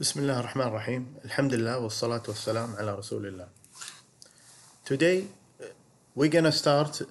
بسم الله الرحمن الرحيم الحمد لله والصلاة والسلام على رسول الله Today uh, we're gonna start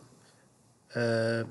uh,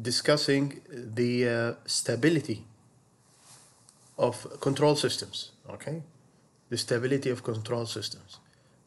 discussing the uh, stability of control systems okay the stability of control systems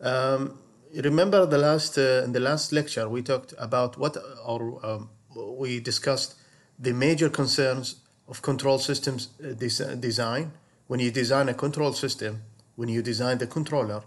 um, remember the last uh, in the last lecture we talked about what or um, we discussed the major concerns of control systems uh, des- design when you design a control system when you design the controller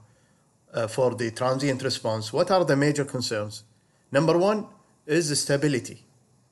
uh, for the transient response what are the major concerns? Number one is stability.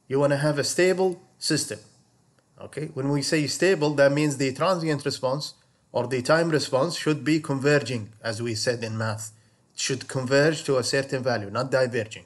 You want to have a stable system okay? When we say stable that means the transient response or the time response should be converging as we said in math. It should converge to a certain value not diverging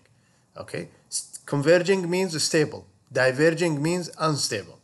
okay? Converging means stable. Diverging means unstable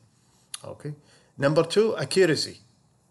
okay? Number two accuracy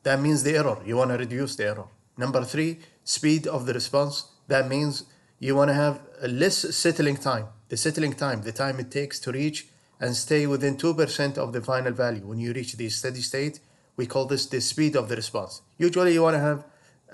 that means the error. You want to reduce the error. Number three speed of the response. That means you want to have a less settling time. The settling time the time it takes to reach and stay within 2% of the final value. When you reach the steady state we call this the speed of the response. Usually you want to have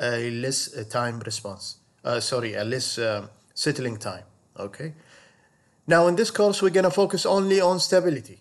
a less uh, time response. Uh, sorry a less um settling time okay? Now in this course we're going to focus only on stability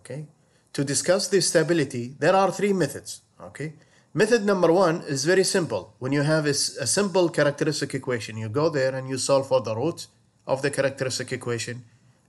okay? To discuss the stability there are three methods okay method number one is very simple. When you have a simple characteristic equation you go there and you solve for the root of the characteristic equation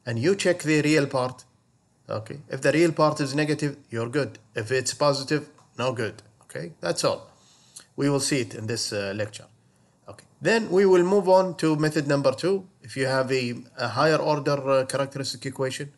and you check the real part. Okay. If the real part is negative you're good. If it's positive no good. Okay. That's all. We will see it in this uh, lecture. Okay. Then we will move on to method number two. If you have a, a higher order uh, characteristic equation.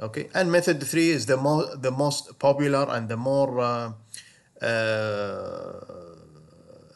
Okay. And method three is the the most popular and the more uh,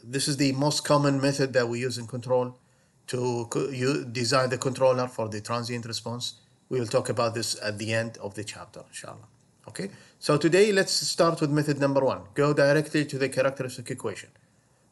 this is the most common method that we use in control to co- you design the controller for the transient response. We will talk about this at the end of the chapter inshallah. Okay? So today let's start with method number one. Go directly to the characteristic equation.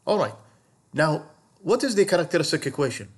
All right. Now what is the characteristic equation?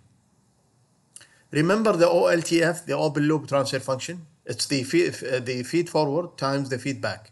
Remember the OLTF, the open loop transfer function? It's the feed, uh, the feed forward times the feedback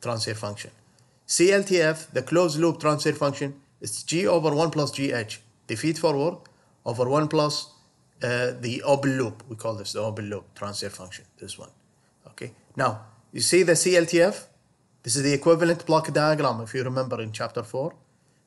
transfer function. CLTF, the closed loop transfer function, it's G over 1 plus GH, the feed forward over 1 plus uh, the open loop. We call this the open loop transfer function, this one. Okay. Now, you see the CLTF? This is the equivalent block diagram, if you remember in chapter 4.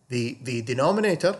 The, the denominator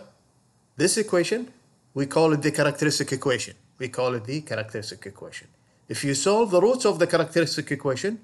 this equation, we call it the characteristic equation. We call it the characteristic equation. If you solve the roots of the characteristic equation,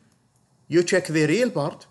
you check the real part.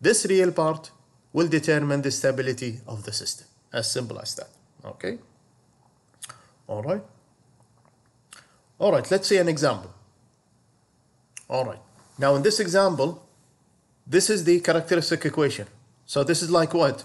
This real part will determine the stability of the system. As simple as that. Okay? All right. All right, let's see an example. All right. Now, in this example, this is the characteristic equation. So, this is like what?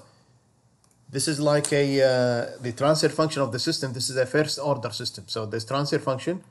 this is like a uh, the transfer function of the system this is a first order system so this transfer function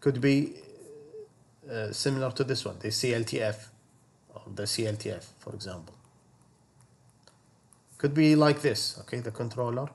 could be uh, similar to this one the cltf the cltf for example could be like this okay the controller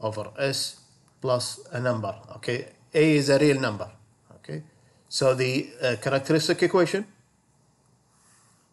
over s plus a number okay a is a real number okay so the uh, characteristic equation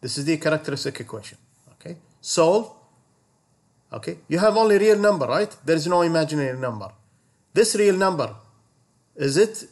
this is the characteristic equation okay solve Okay, you have only real number, right? There is no imaginary number. This real number, is it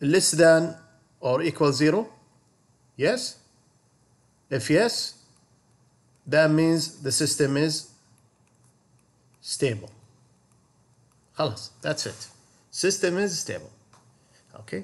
less than or equal zero? Yes? If yes, that means the system is stable. خلاص, that's it. System is stable. Okay?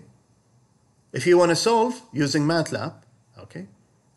If you want to solve using MATLAB, okay,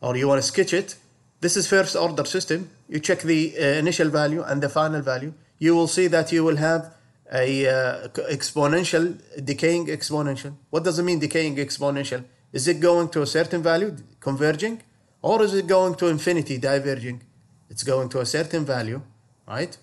or you want to sketch it, this is first order system. You check the uh, initial value and the final value. You will see that you will have a uh, exponential, decaying exponential. What does it mean, decaying exponential? Is it going to a certain value, converging, Or is it going to infinity, diverging? It's going to a certain value, right?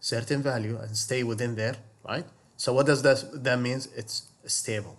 Certain value and stay within there, right? So what does that that means? It's stable.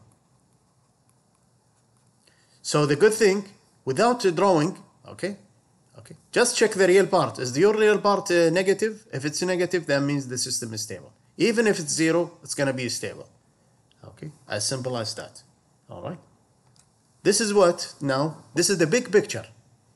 So the good thing, without the drawing, okay, okay, just check the real part. Is your real part uh, negative? If it's negative, that means the system is stable. Even if it's zero, it's gonna be stable. Okay, as simple as that. All right. This is what now. This is the big picture.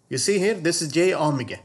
You see here. This is J omega.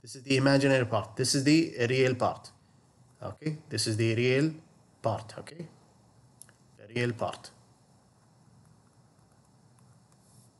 This is the imaginary part. This is the real part. Okay, this is the real part. Okay, the real part.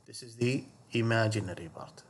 This is the imaginary part.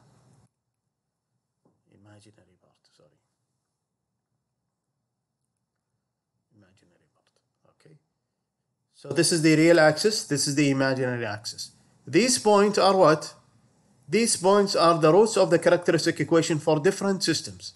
Imaginary part, sorry. Imaginary part. Okay. So this is the real axis, this is the imaginary axis. These points are what? These points are the roots of the characteristic equation for different systems.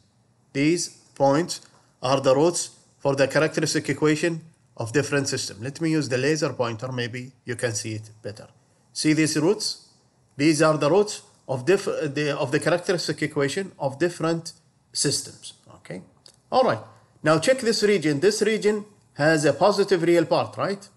These points are the roots for the characteristic equation of different system. Let me use the laser pointer, maybe you can see it better. See these roots? These are the roots of, diff- the, of the characteristic equation of different systems. Okay. All right. Now check this region. This region has a positive real part, right?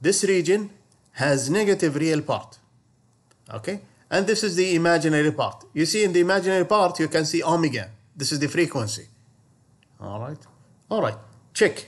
This region has negative real part. Okay. And this is the imaginary part. You see in the imaginary part, you can see omega. This is the frequency. All right. All right. Check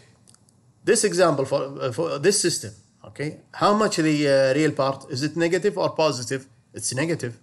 this example for, uh, for this system. Okay. How much the uh, real part? Is it negative or positive? It's negative.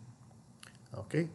Okay.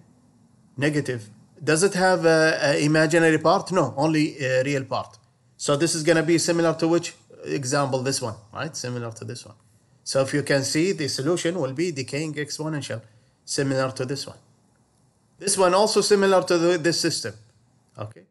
Negative. Does it have an imaginary part? No, only a real part. So this is going to be similar to which example? This one, right? Similar to this one. So if you can see, the solution will be decaying exponential, similar to this one. This one also similar to the, this system. Okay.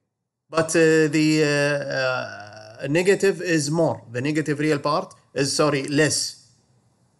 But uh, the uh, uh, negative is more. The negative real part is, sorry, less.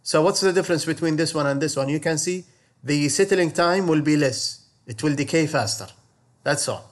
So what's the difference between this one and this one? You can see the settling time will be less. It will decay faster. That's all.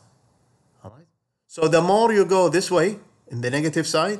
All right. So the more you go this way, in the negative side,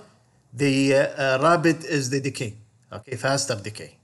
the uh, uh, rapid is the decay. Okay, faster decay.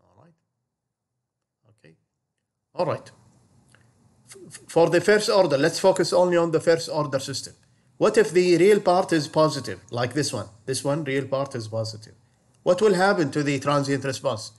All right. Okay. All right. F- for the first order, let's focus only on the first order system. What if the real part is positive, like this one? This one, real part is positive. What will happen to the transient response?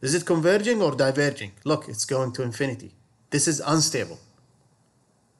Is it converging or diverging? Look, it's going to infinity. This is unstable.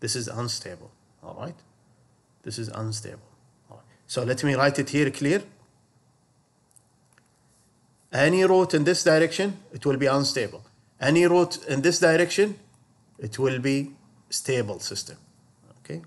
This is unstable. All right? This is unstable. All right. So let me write it here clear. Any root in this direction, it will be unstable. Any root in this direction, it will be stable system. Okay?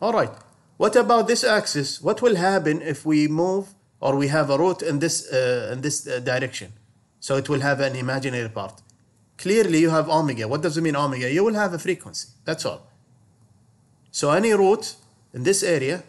All right. What about this axis? What will happen if we move or we have a root in this uh, in this uh, direction? So it will have an imaginary part. Clearly, you have omega. What does it mean omega? You will have a frequency. That's all. So any root in this area,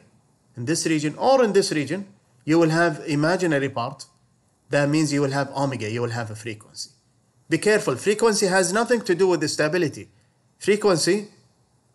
in this region, or in this region, you will have imaginary part. That means you will have omega. You will have a frequency. Be careful. Frequency has nothing to do with the stability. Frequency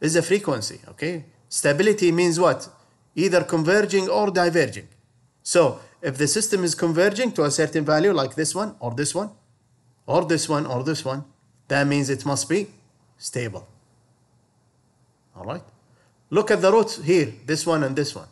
is a frequency. Okay. Stability means what? Either converging or diverging. So if the system is converging to a certain value like this one or this one or this one or this one, that means it must be stable. All right. Look at the roots here, this one and this one.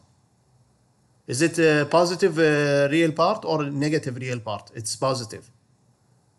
Is it a positive uh, real part or negative real part? It's positive.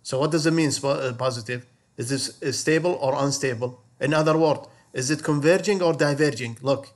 So what does it mean uh, positive? Is this uh, stable or unstable? In other words, is it converging or diverging? Look,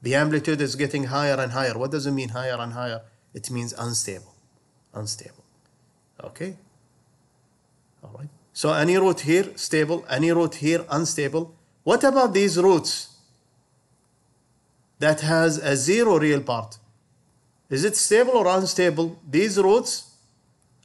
the amplitude is getting higher and higher. What does it mean higher and higher? It means unstable. Unstable. Okay? All right. So any root here, stable. Any root here, unstable. What about these roots that has a zero real part? Is it stable or unstable? These roots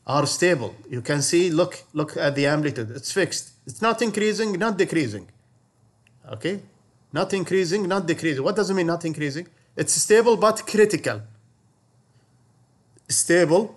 are stable. You can see, look, look at the amplitude. It's fixed. It's not increasing, not decreasing. Okay? Not increasing, not decreasing. What does it mean not increasing? It's stable but critical. Stable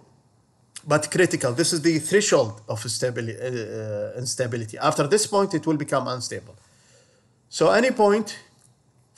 but critical. This is the threshold of stability, uh, instability. After this point, it will become unstable. So any point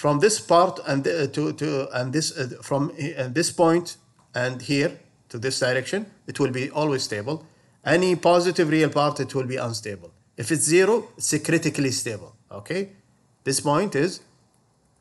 from this part and uh, to, to and this uh, from uh, this point and here to this direction, it will be always stable. Any positive real part, it will be unstable. If it's zero, it's critically stable. Okay, this point is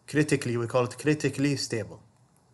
critically. We call it critically stable.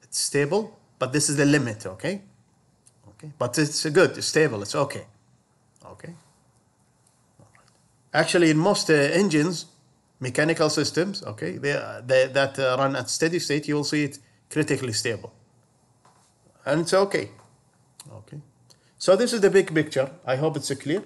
It's stable, but this is the limit. Okay. Okay, but it's good, it's stable, it's okay. Okay. Actually, in most uh, engines, mechanical systems, okay, they, they, that uh, run at steady state, you will see it critically stable. And it's okay. Okay. So this is the big picture. I hope it's clear.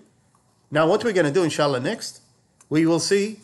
Now, what we're going to do, inshallah, next, we will see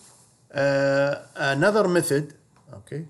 uh, another method, okay,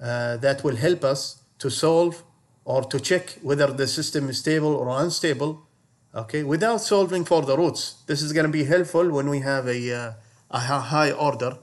uh, that will help us to solve or to check whether the system is stable or unstable, okay, without solving for the roots. This is going to be helpful when we have a, uh, a high order,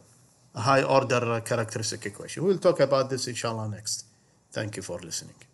high order characteristic equation. We'll talk about this inshallah next. Thank you for listening.